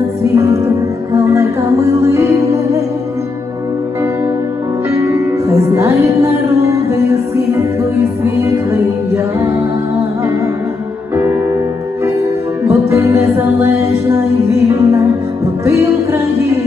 на світу далека милине, хай знають народи світло і світлий я, бо ти незалежна і вільна, бо ти Україна.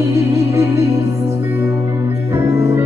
Безмежність,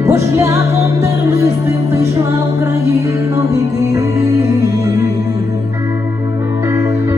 бо шляхом тернистим ти йшла Україно віки,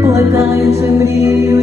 плекаючи мрію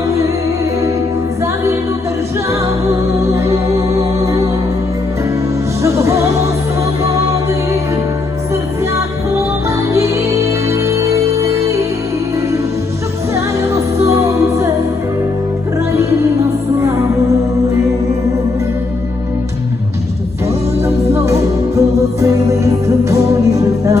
колосили свої жита,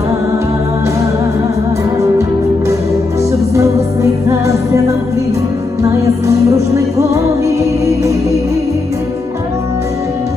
щоб знову сміхався нам хліб на ясним рушникові,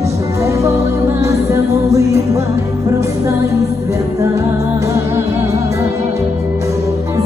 щоб не молитва проста і свята.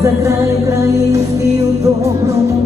За край український у доброму.